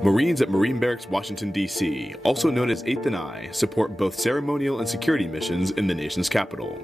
Marines at Marine Barracks, Washington, D.C., also known as 8th and I, support both ceremonial and security missions in the nation's capital.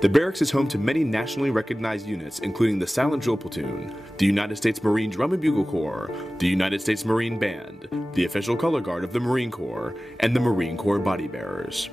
The barracks is home to many nationally recognized units, including the Silent Drill Platoon, the United States Marine Drum and Bugle Corps, the United States Marine Band, the official color guard of the Marine Corps, and the Marine Corps Body Bearers.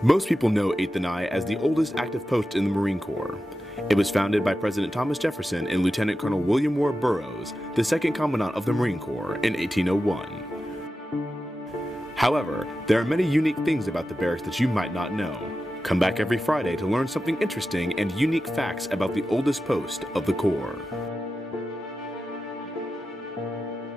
Most people know 8th and I as the oldest active post in the Marine Corps. It was founded by President Thomas Jefferson and Lieutenant Colonel William Ward Burrows, the second Commandant of the Marine Corps, in 1801. However, there are many unique things about the barracks that you might not know. Come back every Friday to learn something interesting and unique facts about the oldest post of the Corps.